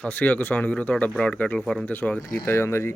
ਸਤਿ ਸ਼੍ਰੀ ਅਕਾਲ ਕਿਸਾਨ ਵੀਰੋ, ਤੁਹਾਡਾ ਬਰਾਡ ਕੈਟਲ ਫਾਰਮ ਤੇ ਸਵਾਗਤ ਕੀਤਾ ਜਾਂਦਾ ਜੀ।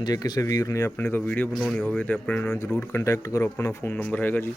ਜੇ ਕਿਸੇ ਵੀਰ ਨੇ ਆਪਣੇ ਤੋਂ ਵੀਡੀਓ ਬਣਾਉਣੀ ਹੋਵੇ ਤੇ ਆਪਣੇ ਨਾਲ ਜਰੂਰ ਕੰਟੈਕਟ ਕਰੋ, ਆਪਣਾ ਫੋਨ ਨੰਬਰ ਹੈਗਾ ਜੀ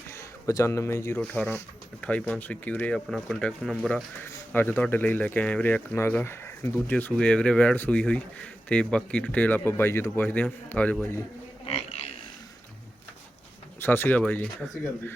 95018 28521 ਵੀਰੇ, ਆਪਣਾ ਕੰਟੈਕਟ ਨੰਬਰ ਆ। ਅੱਜ ਤੁਹਾਡੇ ਲਈ ਲੈ ਕੇ ਆਏ ਵੀਰੇ ਇੱਕ ਨਾਗਾ, ਦੂਜੇ ਸੂਏ ਆ ਵੀਰੇ, ਵੈੜ ਸੂਈ ਹੋਈ ਤੇ ਬਾਕੀ ਡਿਟੇਲ ਆਪਾਂ ਬਾਈ ਜੀ ਤੋਂ ਪੁੱਛਦੇ ਹਾਂ। ਆਜੋ ਬਾਈ ਜੀ। ਸਤਿ ਸ਼੍ਰੀ ਅਕਾਲ ਬਾਈ ਜੀ। ਸਤਿ ਸ਼੍ਰੀ ਅਕਾਲ ਜੀ।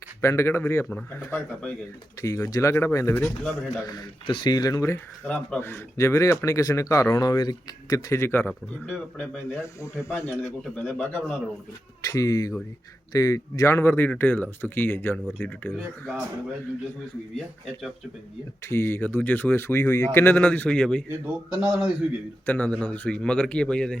ਪਿੰਡ ਕਿਹੜਾ ਵੀਰੇ ਆਪਣਾ? ਪਿੰਡ ਭਗਤਾ ਭਾਈ ਜੀ। ਠੀਕ ਹੈ ਜ਼ਿਲ੍ਹਾ ਕਿਹੜਾ ਪੈਂਦਾ ਵੀਰੇ? ਜ਼ਿਲ੍ਹਾ ਬਠਿੰਡਾ ਕੋਲ ਜੀ। ਤਹਿਸੀਲ ਇਹਨੂੰ ਵੀਰੇ? ਰਾਮਪੁਰਾ ਜੀ ਜੇ ਵੀਰੇ ਆਪਣੇ ਕਿਸੇ ਨੇ ਘਰ ਆਉਣਾ ਹੋਵੇ ਤੇ ਕਿੱਥੇ ਜੀ ਘਰ ਆਪਣਾ? ਇੱਡੇ ਆਪਣੇ ਪੈਂਦੇ ਆ ਕੋਠੇ ਭਾਂਜਾਂ ਦੇ ਕੋਠੇ ਪੈਂਦੇ ਆ ਬਾਗਾ ਬਣਾ ਰੋਡ ਤੇ। ਠੀਕ ਹੋ ਜੀ। ਤੇ ਜਾਨਵਰ ਦੀ ਡਿਟੇਲ ਦੱਸ ਤੋ ਕੀ ਹੈ ਜਾਨਵਰ ਦੀ ਡਿਟੇਲ ਇੱਕ ਗਾਂ ਆਪਣੇ ਕੋਲ ਦੂਜੇ ਸੂਏ ਸੂਈ ਵੀ ਆ ਐਚਐਫ ਚ ਪੈਂਦੀ ਆ। ਠੀਕ ਹੈ ਦੂਜੇ ਸੂਏ ਸੂਈ ਹੋਈ ਹੈ। ਕਿੰਨੇ ਦਿਨਾਂ ਦੀ ਸੂਈ ਹੈ ਬਈ? ਇਹ ਦੋ ਤਿੰਨਾਂ ਦਿਨਾਂ ਦੀ ਸੂਈ ਵੀ ਆ ਵੀਰ। ਤਿੰਨਾਂ ਦਿਨਾਂ ਦੀ ਸੂਈ। ਮਗਰ ਕੀ ਹੈ ਬਈ ਇਹਦੇ?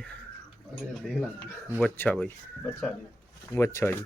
ਅਸੀਂ ਦੇਖ ਲਾਂਗੇ ਵੱਛਾ ਬਈ। ਬੱਚਾ ਜੀ। ਬੱਚਾ ਜੀ।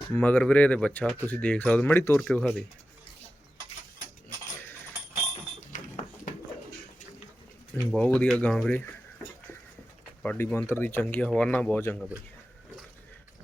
ਮਗਰ ਵੀਰੇ ਇਹਦੇ ਬੱਚਾ, ਤੁਸੀਂ ਦੇਖ ਸਕਦੇ ਹੋ। ਮੜੀ ਤੋਰ ਕੇ ਵਿਖਾ ਦੇ। ਬਹੁਤ ਵਧੀਆ ਗਾਂ ਵੀਰੇ। ਪਾਡੀ ਬੰਤਰ ਦੀ ਚੰਗੀ ਹਵਾਨਾ ਬਹੁਤ ਚੰਗਾ ਬਈ।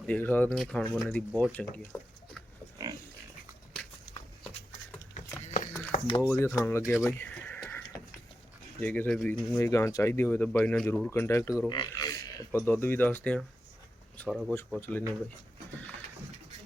ਦੇਖ ਸਕਦੇ ਹੋ, ਖਾਣ ਬੰਨੇ ਦੀ ਬਹੁਤ ਚੰਗੀ ਆ। ਬਹੁਤ ਵਧੀਆ ਥਾਣ ਲੱਗਿਆ ਬਾਈ। ਜੇ ਕਿਸੇ ਵੀਰ ਨੂੰ ਇਹ ਗਾਂ ਚਾਹੀਦੀ ਹੋਵੇ ਤਾਂ ਬਾਈ ਨਾਲ ਜਰੂਰ ਕੰਟੈਕਟ ਕਰੋ। ਆਪਾਂ ਦੁੱਧ ਵੀ ਦੱਸਦੇ ਆ ਸਾਰਾ ਕੁਝ ਪੁੱਛ ਲੈਨੇ ਬਾਈ।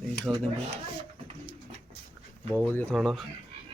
ਦੇਖ ਸਕਦੇ ਹੋ ਬਾਈ। ਬਹੁਤ ਵਧੀਆ ਥਾਣਾ।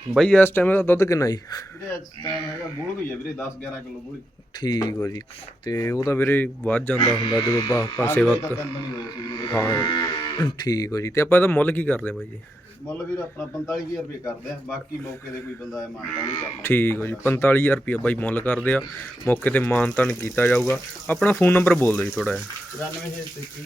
ਬਾਈ ਇਸ ਟਾਈਮ ਦਾ ਦੁੱਧ ਕਿੰਨਾ ਜੀ? ਵੀਰੇ ਅੱਜ ਟਾਈਮ ਹੈਗਾ ਬੋਲ ਗਈ ਆ ਵੀਰੇ 10 11 ਕਿਲੋ ਬੋਲੀ ਠੀਕ ਹੋ ਜੀ। ਤੇ ਉਹ ਤਾਂ ਵੀਰੇ ਵੱਧ ਜਾਂਦਾ ਹੁੰਦਾ ਜਦੋਂ ਬਾ ਪਾਸੇ ਵਕਤ ਤਿੰਨ ਦਿਨ ਹੀ ਹੋਏ ਸੀ ਵੀਰੇ। ਹਾਂ। ਠੀਕ ਹੋ ਜੀ। ਤੇ ਆਪਾਂ ਇਹਦਾ ਮੁੱਲ ਕੀ ਕਰਦੇ ਬਾਈ ਜੀ? ਮੁੱਲ ਵੀਰ ਆਪਣਾ 45000 ਰੁਪਏ ਕਰਦੇ ਆ ਬਾਕੀ ਮੌਕੇ ਦੇ ਕੋਈ ਬੰਦਾ ਇਹ ਮਾਨਤਾ ਨਹੀਂ ਕਰਨਾ ਠੀਕ ਹੋ ਜੀ 45000 ਰੁਪਏ ਬਾਈ ਮੁੱਲ ਕਰਦੇ ਆ। ਮੌਕੇ ਤੇ ਮਾਨਤਾਨ ਕੀਤਾ ਜਾਊਗਾ। ਆਪਣਾ ਫੋਨ ਨੰਬਰ ਬੋਲ ਦਿਓ ਜੀ ਥੋੜਾ ਜਿਹਾ। 94033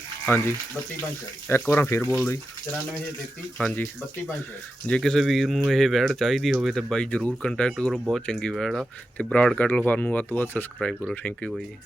ਹਾਂਜੀ। 3256 ਇੱਕ ਵਾਰਾਂ ਫੇਰ ਬੋਲ ਦਿਓ ਜੀ। 94033 ਹਾਂਜੀ। 3256 ਜੇ ਕਿਸੇ ਵੀਰ ਨੂੰ ਇਹ ਵੈੜ ਚਾਹੀਦੀ ਹੋਵੇ ਤੇ ਬਾਈ ਜਰੂਰ ਕੰਟੈਕਟ ਕਰੋ ਬਹੁਤ ਚੰਗੀ ਵੈੜ ਆ। ਤੇ ਬਰਾਡ ਕੈਟਲ ਫਾਰਮ ਨੂੰ ਵੱਧ ਤੋਂ ਵੱਧ ਸਬਸਕ੍ਰਾਈਬ ਕਰੋ। ਥੈਂਕ ਯੂ ਬਾਈ ਜੀ।